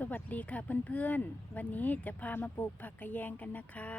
สวัสดีค่ะเพื่อนๆ วันนี้จะพามาปลูกผักกระแยงกันนะคะ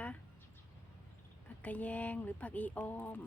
ผักกระแยงหรือผักอีออม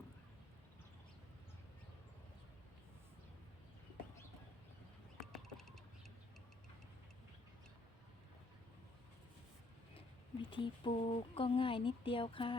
วิธีปลูกก็ง่ายนิดเดียวค่ะ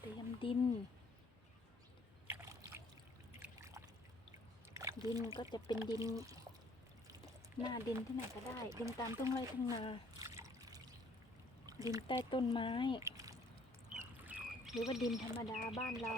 เตรียมดิน ดินก็จะเป็นดิน หน้าดินที่ไหนก็ได้ ดินตามทุ่งไร่ทุ่งนา ดินใต้ต้นไม้ หรือว่าดินธรรมดาบ้านเรา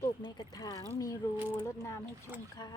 ปลูกในกระถางมีรูรดน้ำให้ชุ่มค่ะ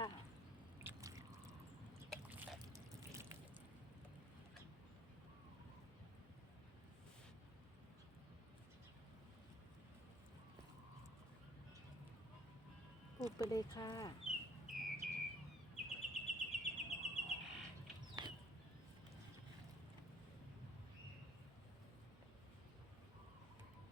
ปลูไปเลยค่ะ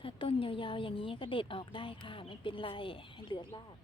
ถ้าต้นยาวๆอย่างนี้ก็เด็ดออกได้ค่ะ ไม่เป็นไร ให้เหลือราก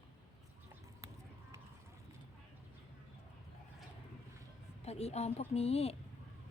ผักอีออมพวกนี้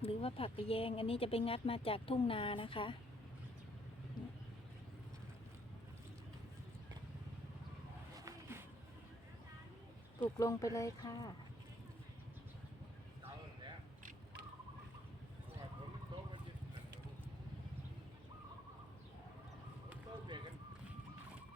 หรือว่าผักกระแยง อันนี้จะไปงัดมาจากทุ่งนานะคะ ปลูกลงไปเลยค่ะ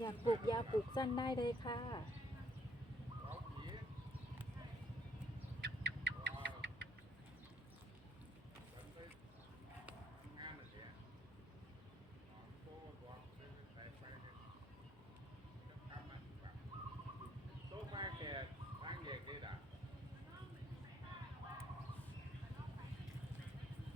อยากปลูกยาปลูกสั้นได้เลยค่ะ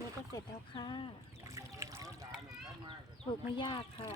นี้ก็เสร็จแล้วค่ะปลูกไม่ยากค่ะ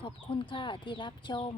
ขอบคุณค่ะที่รับชม